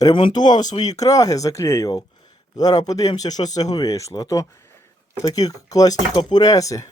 ремонтував свої краги, заклеював. Зараз подивимося, що з цього вийшло. А то такі класні капуреси.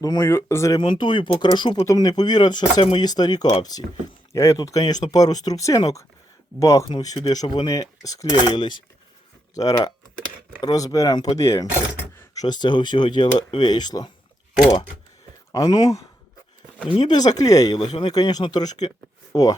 Думаю, зремонтую, покрашу, потім не повірять, що це мої старі капці. Я тут, звісно, пару струбцинок бахнув сюди, щоб вони склеїлись. Зараз розберемо, подивимося, що з цього всього діла вийшло. О! А ну, ну ніби заклеїлось. Вони, звісно, трошки. О!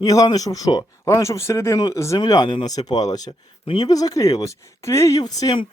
Мені головне, щоб що? Головне, щоб всередину земля не насипалася. Ну ніби заклеїлось. Клеїв цим.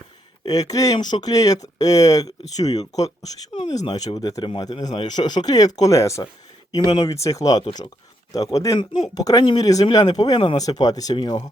Е, клеєм, що клеять е, цю, ко... щось воно не знаю, чи буде тримати, не знаю, що, що клеять колеса іменно від цих латочок. Так, один, ну, по крайній мірі, земля не повинна насипатися в нього.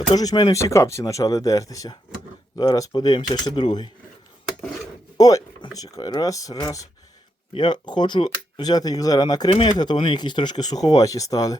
А то ж в мене всі капці почали дертися. Зараз подивимося ще другий. Ой! Чекай, раз, раз. Я хочу взяти їх зараз накремити, то вони якісь трошки суховаті стали.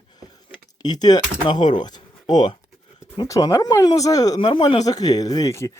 Йти на город. О! Ну що, нормально, за... нормально заклеїли. Деякі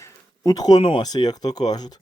утконоси, як то кажуть.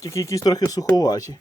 Тільки якісь трохи суховаті.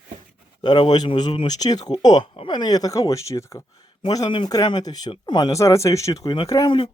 Зараз візьму зубну щітку. О, в мене є така щітка. Можна ним кремити, все. Нормально. Зараз цією щіткою накремлю.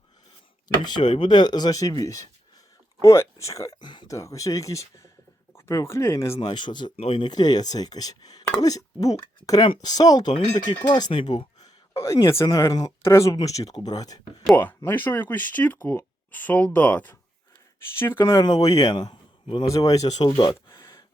І все, і буде зашибісь. Ой, чекай. Так, ось я якийсь купив клей, не знаю, що це. Ой, не клей, а це якась. Колись був крем Салтон, він такий класний був. Але ні, це, напевно, треба зубну щітку брати. О, знайшов якусь щітку солдат. Щітка, напевно, воєнна, бо називається солдат.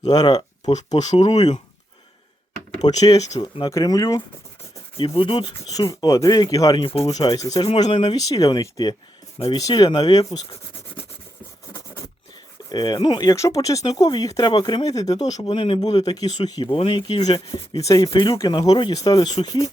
Зараз пош- пошурую, почищу, накремлю і будуть. Су... О, диви, які гарні виходять. Це ж можна і на весілля в них йти. На весілля, на випуск. Е, ну, якщо по чесникові їх треба кремити для того, щоб вони не були такі сухі. Бо вони, які вже від цієї пилюки на городі стали сухі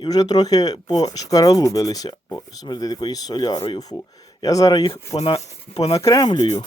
і вже трохи пошкаралубилися. О, смердить якоюсь солярою. Фу. Я зараз їх пона... понакремлюю.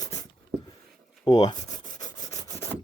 О.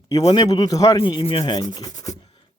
І вони будуть гарні і м'ягенькі.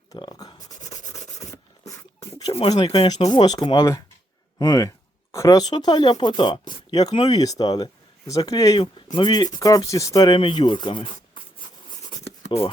Так. Взагалі можна звісно, воском, але. Ой, красота ляпота. Як нові стали. Заклею нові капці з старими дюрками. О.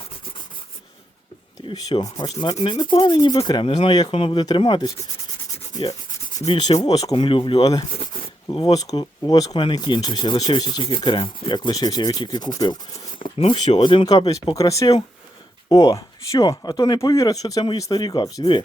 І все. Аж непоганий ніби крем. Не знаю, як воно буде триматись. Я більше воском люблю, але воску, воск в мене кінчився. Лишився тільки крем. Як лишився, я його тільки купив. Ну все, один капець покрасив. О, все, а то не повірять, що це мої старі капці. Диви,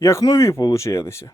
як нові получилися.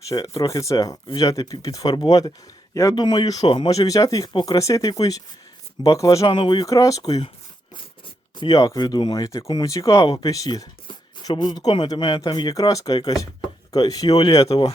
Ще трохи цього взяти підфарбувати. Я думаю, що, може взяти їх покрасити якоюсь баклажановою краскою. Як ви думаєте? Кому цікаво, пишіть. Якщо будуть коменти, у мене там є краска якась, яка фіолетова.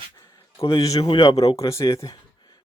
Колись Жигуля брав красити.